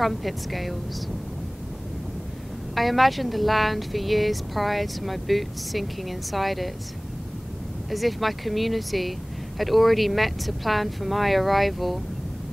Trumpet scales. I imagined the land for years prior to my boots sinking inside it, as if my community had already met to plan for my arrival,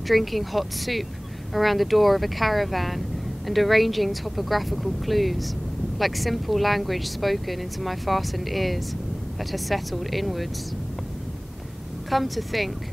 drinking hot soup around the door of a caravan and arranging topographical clues, like simple language spoken into my fastened ears that has settled inwards. Come to think,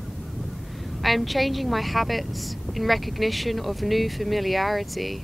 I am changing my habits in recognition of new familiarity,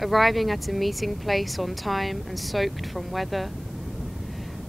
arriving at a meeting place on time and soaked from weather.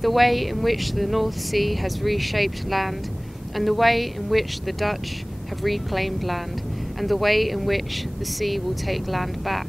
The way in which the North Sea has reshaped land, and the way in which the Dutch have reclaimed land, and the way in which the sea will take land back,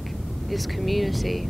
is community.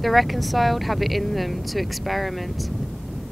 The reconciled have it in them to experiment.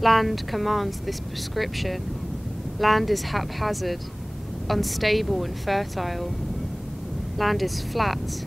Land commands this prescription. Land is haphazard, unstable and fertile. Land is flat.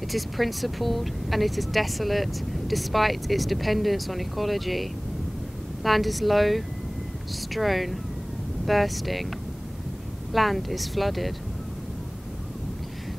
It is principled and it is desolate despite its dependence on ecology. Land is low, strown, bursting. Land is flooded.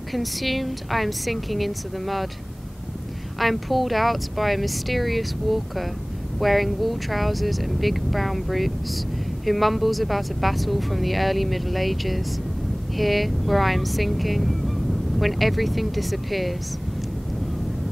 Consumed, I am sinking into the mud. I am pulled out by a mysterious walker wearing wool trousers and big brown boots who mumbles about a battle from the early Middle Ages, here where I am sinking, when everything disappears.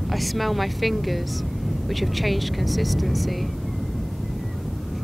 I smell my fingers, which have changed consistency.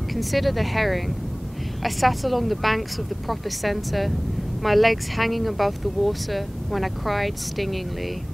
Consider the herring. I sat along the banks of the proper centre, my legs hanging above the water when I cried stingingly.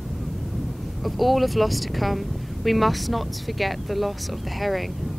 Of all of loss to come, we must not forget the loss of the herring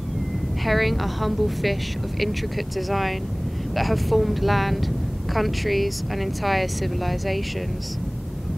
herring a humble fish of intricate design that have formed land, countries, and entire civilizations.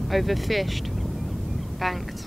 Overfished, banked.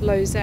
Low Z.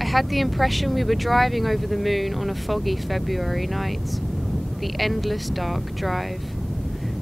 I had the impression we were driving over the moon on a foggy February night. The endless dark drive.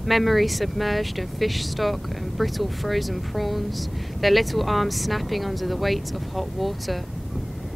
Memory submerged in fish stock and brittle frozen prawns, their little arms snapping under the weight of hot water.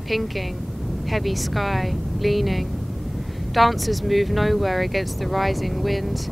Pinking, heavy sky, leaning. Dancers move nowhere against the rising wind.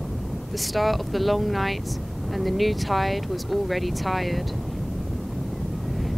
The start of the long night and the new tide was already tired.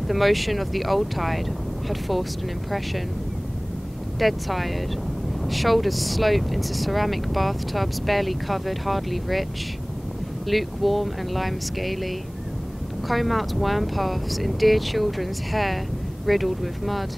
The motion of the old tide had forced an impression. Dead tired, shoulders slope into ceramic bathtubs barely covered, hardly rich, lukewarm and lime scaly. Comb out worm paths in dear children's hair riddled with mud.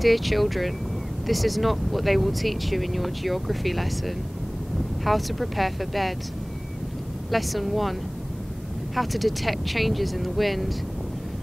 Dear children, this is not what they will teach you in your geography lesson. How to prepare for bed. Lesson 1 How to detect changes in the wind.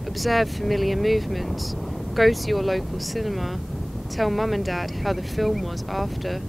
Observe familiar movements. Go to your local cinema. Tell mum and dad how the film was after.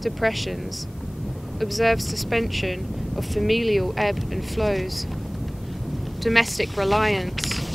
Depressions. Observe suspension of familial ebb and flows. Domestic reliance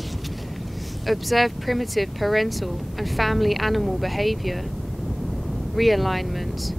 Observe primitive parental and family animal behavior. Realignment.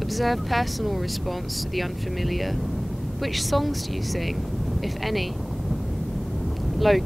Observe personal response to the unfamiliar. Which songs do you sing, if any? Low.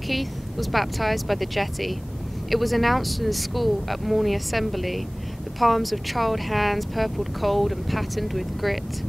Keith was baptized by the jetty. It was announced in the school at morning assembly, the palms of child hands purpled cold and patterned with grit.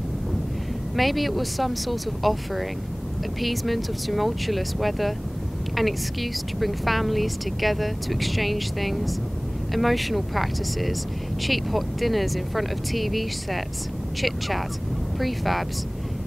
Maybe it was some sort of offering, appeasement of tumultuous weather, an excuse to bring families together to exchange things, emotional practices, cheap hot dinners in front of TV sets, chit chat, prefabs.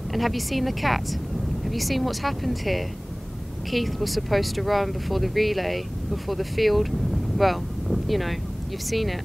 And have you seen the cat? Have you seen what's happened here? Keith was supposed to run before the relay, before the field. Well, you know, you've seen it.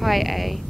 High A.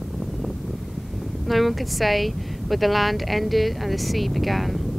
No one could say where the land ended and the sea began.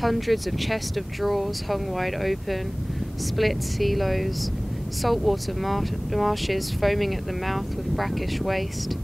Hundreds of chests of drawers hung wide open, split silos, saltwater mar- marshes foaming at the mouth with brackish waste,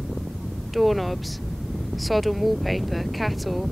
doorknobs, sodden wallpaper, cattle,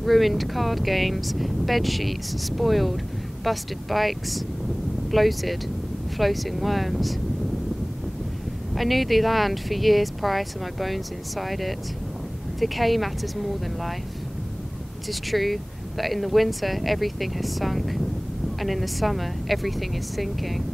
ruined card games, bed sheets, spoiled, busted bikes, bloated, floating worms. I knew the land for years prior to my bones inside it. Decay matters more than life. It is true that in the winter everything has sunk, and in the summer everything is sinking.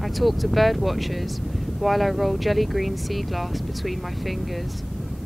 I talk to bird watchers while I roll jelly green sea glass between my fingers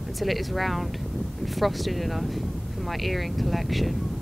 until it is round and frosted enough for my earring collection.